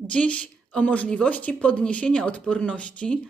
Dziś o możliwości podniesienia odporności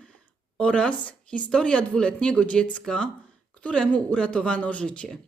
oraz historia dwuletniego dziecka, któremu uratowano życie.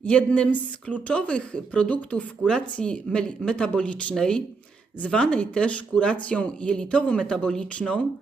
Jednym z kluczowych produktów kuracji metabolicznej, zwanej też kuracją jelitowo-metaboliczną,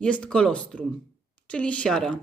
jest kolostrum, czyli siara.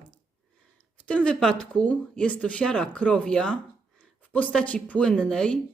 W tym wypadku jest to siara krowia w postaci płynnej,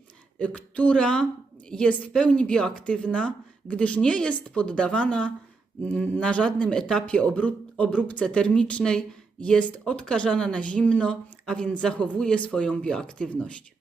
która jest w pełni bioaktywna, gdyż nie jest poddawana mm, na żadnym etapie obró- obróbce termicznej, jest odkażana na zimno, a więc zachowuje swoją bioaktywność.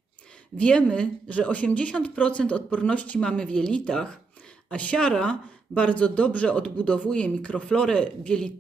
Wiemy, że 80% odporności mamy w jelitach, a siara bardzo dobrze odbudowuje mikroflorę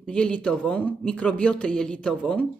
jelitową, mikrobiotę jelitową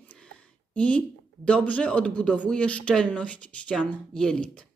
i dobrze odbudowuje szczelność ścian jelit.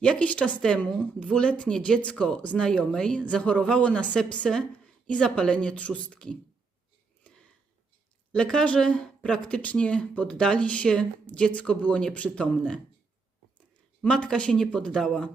Jakiś czas temu dwuletnie dziecko znajomej zachorowało na sepsę i zapalenie trzustki. Lekarze praktycznie poddali się, dziecko było nieprzytomne. Matka się nie poddała.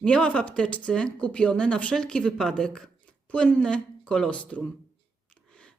Miała w apteczce kupione na wszelki wypadek płynne kolostrum.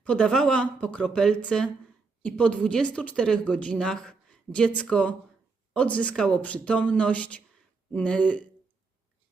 Podawała po kropelce i po 24 godzinach dziecko odzyskało przytomność,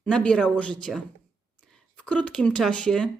nabierało życia. W krótkim czasie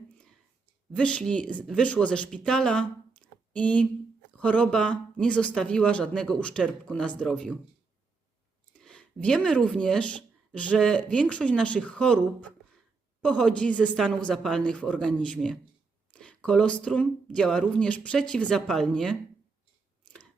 wyszli, wyszło ze szpitala i choroba nie zostawiła żadnego uszczerbku na zdrowiu. Wiemy również, że większość naszych chorób pochodzi ze stanów zapalnych w organizmie. Kolostrum działa również przeciwzapalnie,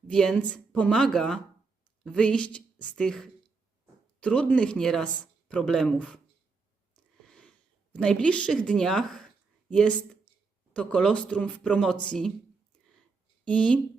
więc pomaga wyjść z tych trudnych nieraz problemów. W najbliższych dniach jest to kolostrum w promocji i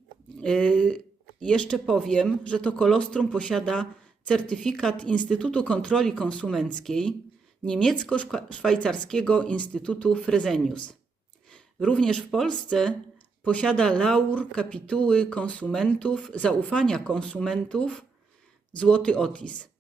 y, jeszcze powiem, że to kolostrum posiada certyfikat Instytutu Kontroli Konsumenckiej niemiecko-szwajcarskiego Instytutu Fresenius. Również w Polsce posiada laur kapituły konsumentów, zaufania konsumentów Złoty Otis.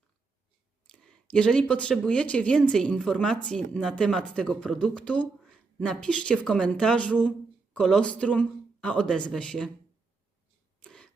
Jeżeli potrzebujecie więcej informacji na temat tego produktu, napiszcie w komentarzu kolostrum, a odezwę się.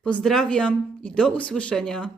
Pozdrawiam i do usłyszenia